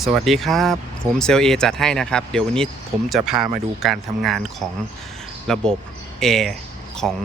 สวัสดีครับ ผมเซลเอจัดให้นะครับ เดี๋ยววันนี้ผมจะพามาดูการทำงานของระบบแอร์ของ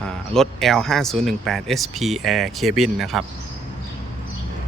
อรถ L5018 SP Air Cabin นะครับ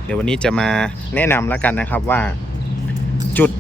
เดี๋ยววันนี้จะมาแนะนำแล้วกันนะครับว่าจุด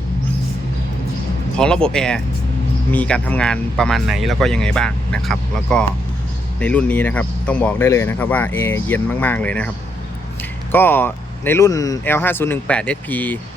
ของระบบแอร์มีการทำงานประมาณไหนแล้วก็ยังไงบ้างนะครับ แล้วก็ในรุ่นนี้นะครับต้องบอกได้เลยนะครับว่าแอร์เย็นมาก ๆ เลยนะครับ ก็ ในรุ่น L5018 SP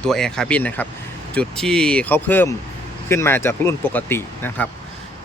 ตัว Air Cabin นะครับ จุดที่เขาเพิ่มขึ้นมาจากรุ่นปกตินะครับ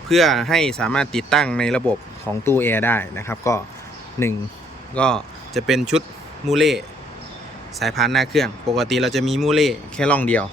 เพื่อให้สามารถติดตั้งในระบบของตู้แอร์ได้นะครับ ก็ 1 ก็จะเป็นชุดมูเล่สายพานหน้าเครื่อง ปกติเราจะมีมูเล่แค่ร่องเดียว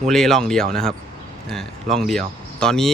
มูเล่ร่องเดียวนะครับอ่าร่องเดียว ตอนนี้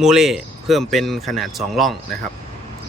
มูเล่เพิ่มเป็นขนาด2ร่องนะครับ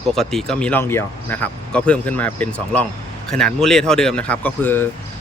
ปกติก็มีร่องเดียวนะครับ ก็เพิ่มขึ้นมาเป็น2ร่อง ขนาดมูเล่เท่าเดิมนะครับ ก็คือ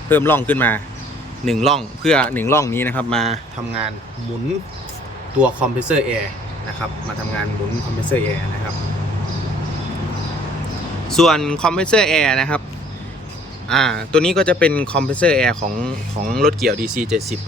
เพิ่มร่องขึ้นมา1ร่องเพื่อ1ร่องนี้นะครับ มาทำงานหมุนตัวคอมเพรสเซอร์แอร์นะครับ มาทำงานหมุนคอมเพรสเซอร์แอร์นะครับ ส่วนคอมเพรสเซอร์แอร์นะครับอ่าตัวนี้ก็จะเป็นคอมเพรสเซอร์แอร์ของของรถเกี่ยว DC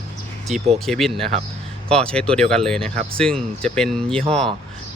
70 G Pro Cabin นะครับ ก็ใช้ตัวเดียวกันเลยนะครับ ซึ่งจะเป็นยี่ห้อ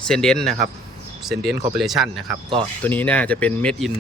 s e n d e n นะครับ s e n d e n Corporation นะครับ ก็ตัวนี้น่าจะเป็น made in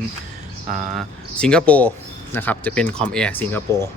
อ่า สิงคโปร์นะครับจะเป็นคอมแอร์สิงคโปร์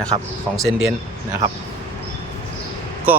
นะครับของ s e n d e n นะครับ ก็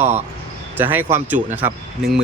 จะให้ความจุนะครับ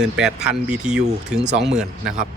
18,000 BTU ถึง 20,000 นะครับ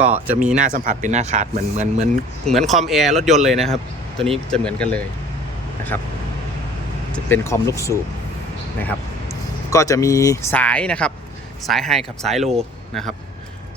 ก็จะมีหน้าสัมผัสเป็นหน้าคาร์ดเหมือนเหมือนเหมือนเหมือนคอมแอร์รถยนต์เลยนะครับ ตัวนี้จะเหมือนกันเลยนะครับ จะเป็นคอมลูกสูบนะครับ ก็จะมีสายนะครับ สายไฮกับสายโลนะครับ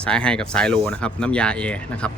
สายไฮกับสายโลนะครับ น้ำยาแอร์นะครับ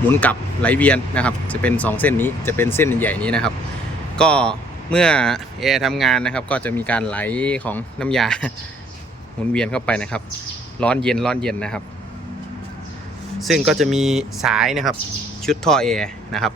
หมุนกลับไหลเวียนนะครับ จะเป็น 2 เส้นนี้จะเป็นเส้นใหญ่ๆนี้นะครับ ก็เมื่อแอร์ทำงานนะครับ ก็จะมีการไหลของน้ำยาหมุนเวียนเข้าไปนะครับ ร้อนเย็นร้อนเย็นนะครับ ซึ่งก็จะมีสายนะครับ ชุดท่อแอร์นะครับ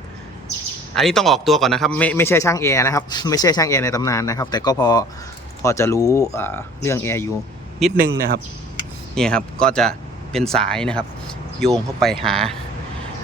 อันนี้ต้องออกตัวก่อนนะครับ ไม่ไม่ใช่ช่างแอร์นะครับ ไม่ใช่ช่างแอร์ในตำนานนะครับ แต่ก็พอพอจะรู้เรื่องแอร์อยู่นิดนึงนะครับ เนี่ยครับก็จะเป็นสายนะครับ โยงเข้าไปหา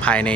ภายใน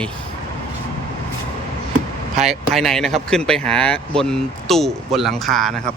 ภายภายในนะครับ ขึ้นไปหาบนตู้บนหลังคานะครับ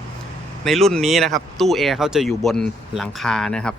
ในรุ่นนี้นะครับ ตู้แอร์เขาจะอยู่บนหลังคานะครับ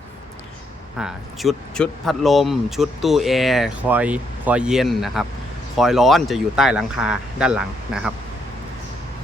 ชุดชุดพัดลม ชุดตู้แอร์คอยคอยเย็นนะครับ คอยร้อนจะอยู่ใต้หลังคาด้านหลังนะครับ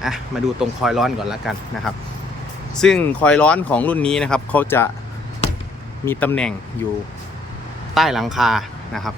อะมาดูตรงคอยร้อนก่อนละกันนะครับ ซึ่งคอยร้อนของรุ่นนี้นะครับเขาจะมีตำแหน่งอยู่ใต้หลังคานะครับ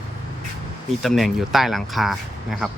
มีตำแหน่งอยู่ใต้หลังคานะครับ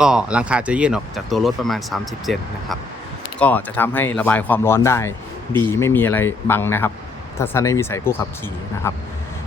ก็หลังคาจะยื่นออกจากตัวรถประมาณ 30เซนนะครับ ก็จะทำให้ระบายความร้อนได้ดีไม่มีอะไรบังนะครับทัศนวิสัยผู้ขับขี่นะครับ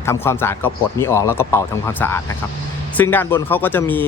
ทำความสะอาดก็ปลดนี้ออกแล้วก็เป่าทำความสะอาดนะครับ ซึ่งด้านบนเขาก็จะมี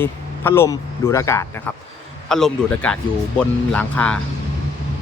พัดลมดูดอากาศนะครับพัดลมดูดอากาศอยู่บนหลังคา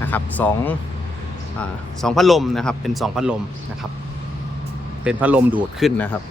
นะครับสองอาสองพัดลมนะครับเป็นสองพัดลมนะครับ เป็นพัดลมดูดขึ้นนะครับ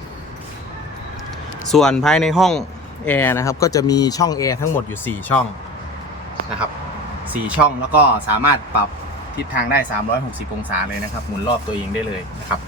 ส่วนภายในห้องแอร์นะครับก็จะมีช่องแอร์ทั้งหมดอยู่ 4 ช่องนะครับ4ช่องแล้วก็สามารถปรับทิศทางได้ 360 องศาเลยนะครับ หมุนรอบตัวเองได้เลยนะครับ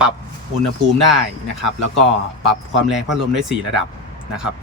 ปรับอุณหภูมิได้นะครับ แล้วก็ปรับความแรงพัดลมได้ 4 ระดับนะครับ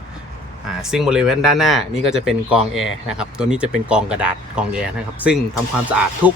ซึ่งบริเวณด้านหน้านี่ก็จะเป็นกองแอร์นะครับ ตัวนี้จะเป็นกองกระดาษกองแอร์นะครับ ซึ่งทำความสะอาดทุก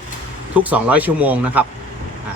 ทุก 200 ชั่วโมงนะครับ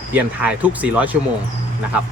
เปลี่ยนถ่ายทุก 400 ชั่วโมงนะครับ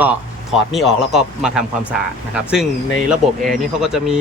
ก็ ถอดนี่ออกแล้วก็มาทำความสะอาดนะครับ ซึ่งในระบบแอร์นี่เขาก็จะมี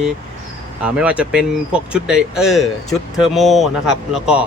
ไม่ว่าจะเป็นพวกชุดไดเออร์ชุดเทอร์โมนะครับ แล้วก็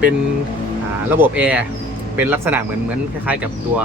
เป็นระบบแอร์เป็นลักษณะเหมือนเหมือนคล้ายๆ กับตัว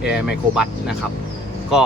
แอร์ไมโครบัสนะครับ ก็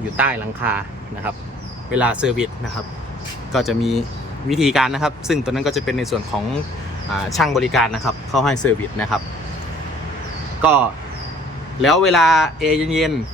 อยู่ใต้หลังคานะครับ เวลาเซอร์วิสนะครับ ก็จะมีวิธีการนะครับ ซึ่งตัวนั้นก็จะเป็นในส่วนของอช่างบริการนะครับ เข้าให้เซอร์วิสนะครับ ก็แล้วเวลาแอร์เย็นๆ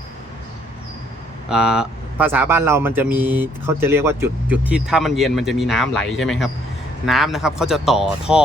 ภาษาบ้านเรามันจะมีเขาจะเรียกว่าจุดจุดที่ถ้ามันเย็นมันจะมีน้ำไหลใช่ไหมครับ น้ำนะครับเขาจะต่อท่อ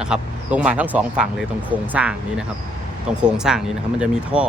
นะครับ ลงมาทั้งสองฝั่งเลยตรงโครงสร้างนี้นะครับ ตรงโครงสร้างนี้นะครับ มันจะมีท่อ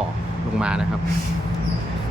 ลงมานะครับ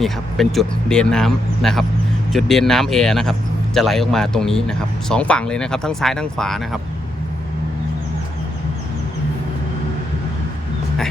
นี่ครับเป็นจุดเดนน้ำนะครับ จุดเดนน้ำแอร์นะครับ จะไหลออกมาตรงนี้นะครับสองฝั่งเลยนะครับ ทั้งซ้ายทั้งขวานะครับ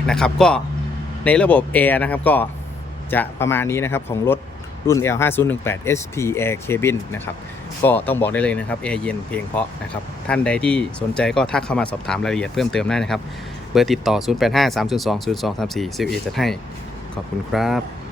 นะครับก็ในระบบแอร์นะครับก็จะประมาณนี้นะครับของรถ รุ่น L5018 SP Air Cabin นะครับก็ต้องบอกได้เลยนะครับแอร์เย็นเพียงเพาะนะครับท่านใดที่สนใจก็ทักเข้ามาสอบถามรายละเอียดเพิ่มเติมได้นะครับ เบอร์ติดต่อ 085 302 0234สิวเอจะให้ขอบคุณครับ